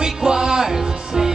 requires a